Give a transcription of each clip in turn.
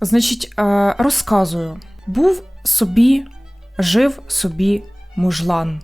Значить, е, розказую. Був собі, жив собі мужлан.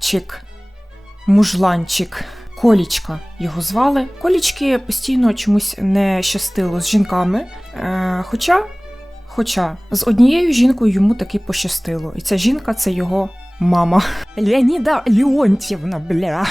Чик. Мужланчик. Колічка його звали. Колічки постійно чомусь не щастило з жінками. Е, хоча, хоча з однією жінкою йому таки пощастило. І ця жінка це його мама. Леоніда Леонтьєвна, бля.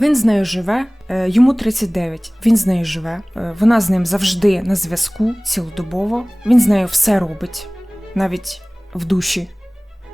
Він з нею живе, йому 39. Він з нею живе. е, Вона з ним завжди на зв'язку, цілодобово. Він з нею все робить, навіть в душі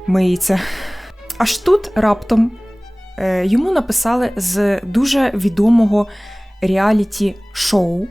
миється. Аж тут раптом е, йому написали з дуже відомого реаліті-шоу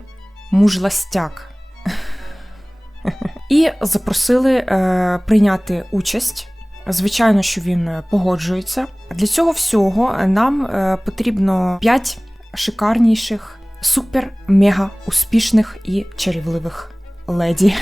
Мужластяк. І запросили е, прийняти участь. Звичайно, що він е, погоджується. Для цього всього нам е, потрібно 5 шикарніших, супер-мега успішних і чарівливих леді.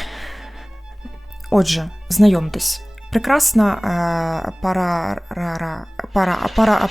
Отже, знайомтесь. Прекрасна е, пара пара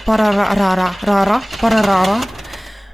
пара парарара,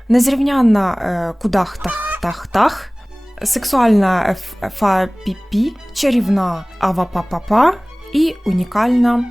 незрівнянна е, кудах-тах тах тах, сексуальна ф- чарівна ава-па-па-па і унікальна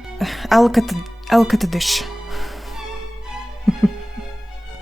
елкет- елкетедиш.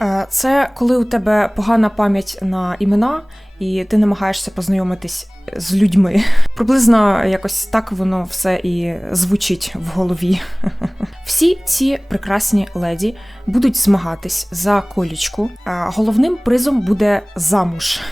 Е, Це коли у тебе погана пам'ять на імена, і ти намагаєшся познайомитись з людьми. Приблизно якось так воно все і звучить в голові. Всі ці прекрасні леді будуть змагатись за колічку. Головним призом буде замуж.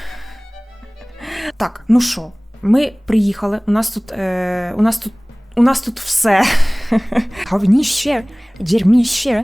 Так, ну що, ми приїхали. У нас тут, е, у нас тут, у нас тут все. Говніще, дерьміще.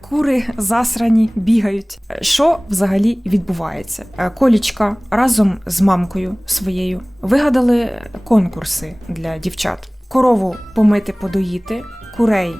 Кури засрані бігають. Що взагалі відбувається? Е, Колічка разом з мамкою своєю вигадали конкурси для дівчат: корову помити, подоїти, курей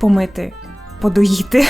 помити, подоїти,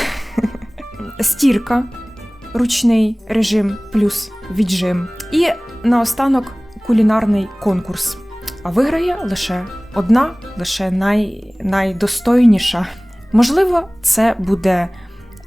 стірка, ручний режим плюс віджим. І наостанок кулінарний конкурс. А виграє лише одна, лише най, найдостойніша. Можливо, це буде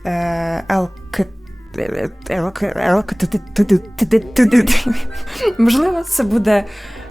е, елк... Можливо, це буде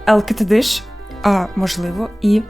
Елкетедиш, а можливо, і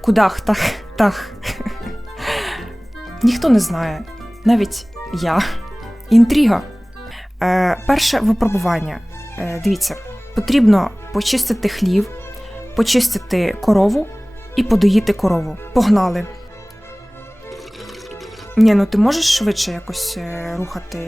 Кудахтах. Тах. Ніхто не знає, навіть я. Інтрига. Е, перше випробування. Е, дивіться, потрібно почистити хлів, почистити корову і подоїти корову. Погнали. Ні, ну ти можеш швидше якось е, рухати,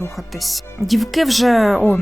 рухатись. Дівки вже он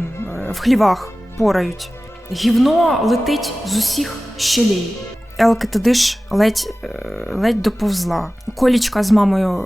е, в хлівах порають. Гівно летить з усіх щелей. Елки туди ж ледь, е, ледь доповзла. Колічка з мамою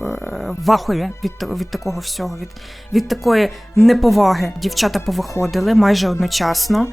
в ахові від, від такого всього, від, від такої неповаги. Дівчата повиходили майже одночасно.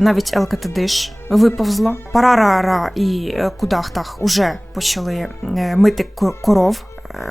Навіть Елка Тадиш виповзла. Парарара і Кудахтах уже почали мити ко- коров,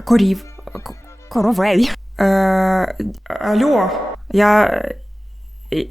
корів, к- коровей. Е, Алло, я. е,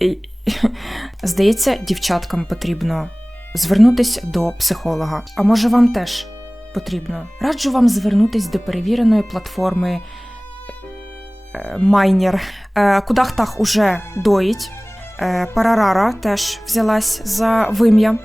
е, Здається, дівчаткам потрібно звернутись до психолога. А може вам теж потрібно? Раджу вам звернутись до перевіреної платформи е, Майнер. Е, Кудахтах уже доїть. Е, Парарара теж взялась за вим'я.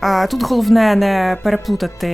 А тут головне не переплутати,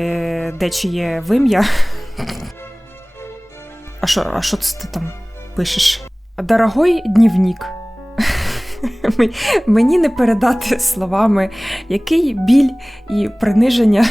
де чиє вим'я. А що, а що це ти там пишеш? Дорогой дневник. Ми- Мені не передати словами, який біль і приниження.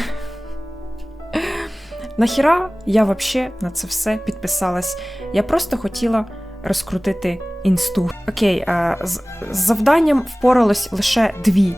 Нахіра я взагалі на це все підписалась. Я просто хотіла розкрутити інсту. Окей, а з завданням впоралось лише дві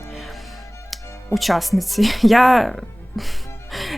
учасниці. Я.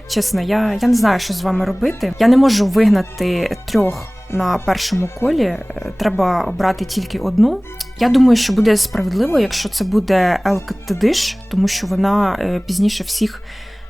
Чесно, я, я не знаю, що з вами робити. Я не можу вигнати трьох на першому колі. Е, Треба обрати тільки одну. Я думаю, що буде справедливо, якщо це буде Елкатедиш, тому що вона е, пізніше всіх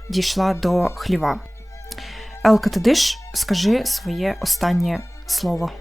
дійшла до хліва. Елкатедиш, скажи своє останнє слово.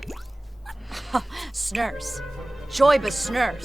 Snurse.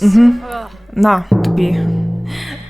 Угу. На тобі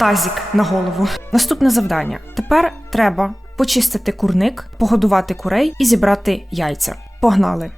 тазік на голову. Наступне завдання. Тепер треба почистити курник, погодувати курей і зібрати яйця. Погнали.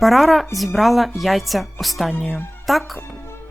Парара зібрала яйця останньою. Так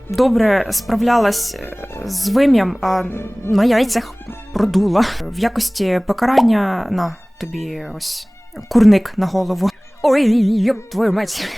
добре справлялась е, з вим'ям, а на яйцях продула. В якості покарання на тобі ось курник на голову. Ой, йоп, твою мать,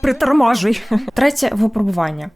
притормажуй. Третє випробування.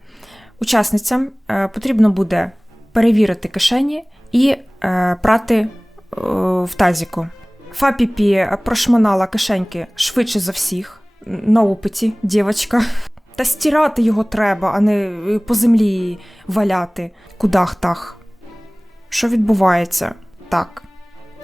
Учасницям е, потрібно буде перевірити кишені і е, прати е, в тазіку. Фапіпі прошманала кишеньки швидше за всіх. На опиті, дівчинка. Та стирати його треба, а не по землі валяти. Кудах-тах. Що відбувається? Так.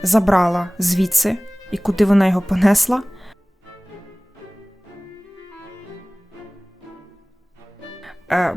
Забрала звідси, і куди вона його понесла?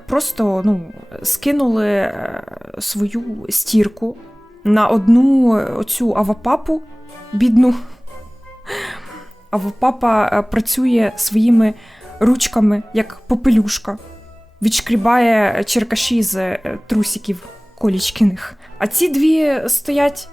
Просто ну, скинули е, свою стірку на одну оцю авапапу бідну. Авапапа е, працює своїми ручками, як попелюшка, відшкрібає черкаші з е, трусиків колічкиних. А ці дві стоять,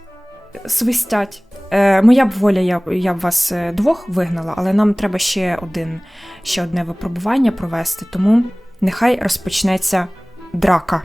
е, свистять. Е, моя б воля, я, я б вас е, двох вигнала, але нам треба ще, один, ще одне випробування провести, тому нехай розпочнеться драка.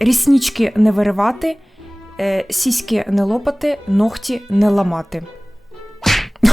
Ріснічки не виривати, е, сіськи не лопати, ногті не ламати.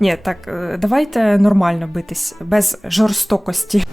Ні, так, е, давайте нормально битись, без жорстокості.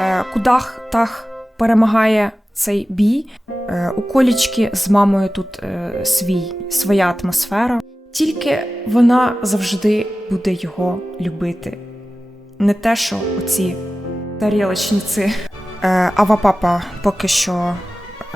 Е, Кудах тах перемагає цей бій. Е, У колічки з мамою тут е, свій, своя атмосфера. Тільки вона завжди буде його любити. Не те, що оці тарілочниці. Е, Ава папа поки що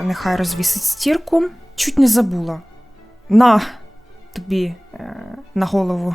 нехай розвісить стірку. Чуть не забула. На тобі на голову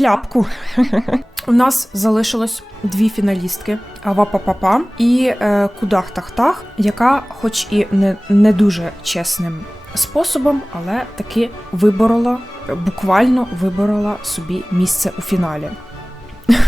шляпку. У нас залишилось дві фіналістки: Ава Папа і е, Кудах Тахтах, яка, хоч і не, не дуже чесним способом, але таки виборола, буквально виборола собі місце у фіналі.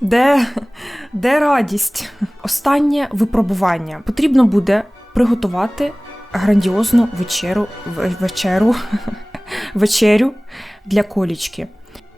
Де, де радість? Останнє випробування. Потрібно буде приготувати грандіозну вечеру, вечеру, вечерю для колічки.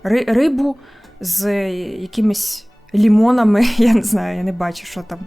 Ри, рибу з якимись лімонами, я не знаю, я не бачу, що там.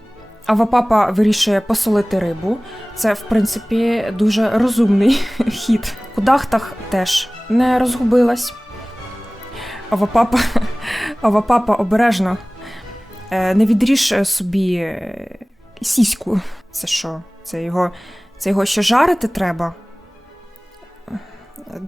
Ава папа вирішує посолити рибу. Це, в принципі, дуже розумний хід. Кудахтах теж не розгубилась. Ава папа, обережно Е, не відріж е, собі е, сіську. Це що? Це його, це його ще жарити треба?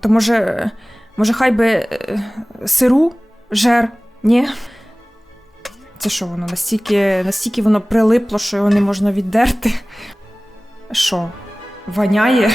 То може, може, хай би е, сиру жер? Ні? Це що воно? Настільки, настільки воно прилипло, що його не можна віддерти. Що? Воняє?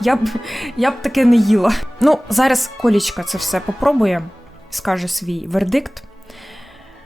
Я б, я б таке не їла. Ну, зараз колічка це все попробує скаже свій вердикт.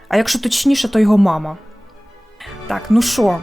А якщо точніше, то його мама. Так, ну що?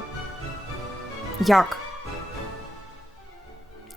Як?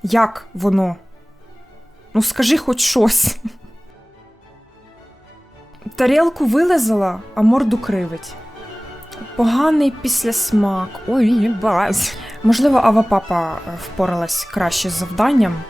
Як воно? Ну, скажи хоч щось. Тарілку вилизала, а морду кривить. Поганий післясмак. Ой, їбать. Можливо, Ава папа е, впоралась краще з завданням.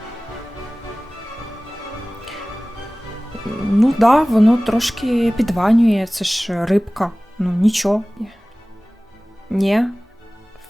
Ну да, воно трошки підванює, це ж рибка. Ну нічого. Ні.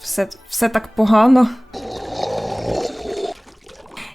Все, все так погано.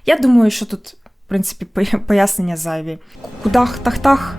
Я думаю, що тут, в принципі, пояснення зайві. Кудах тах-тах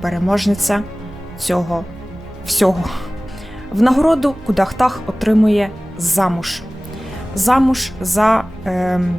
переможниця цього всього. В нагороду Кудахтах отримує замуж. Замуж за ем,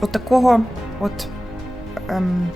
отакого от ем,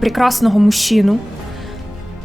прекрасного мужчину.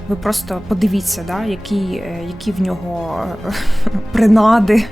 Ви просто подивіться, да, які, е, які в нього е, принади.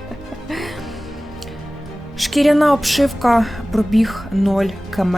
Шкіряна обшивка, пробіг 0 км,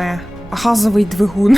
газовий двигун.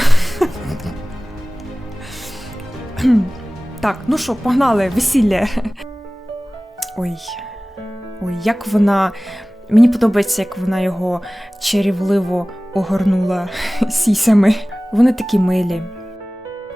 так, ну що, погнали, весілля. Ой. Ой, як вона. Мені подобається, як вона його чарівливо огорнула сісями. Вони такі милі.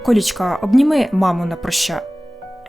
Колічка, обніми маму на проща.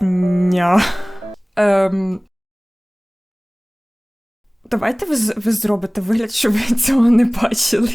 Ня. Ем... Давайте ви, ви зробите вигляд, що ви цього не бачили.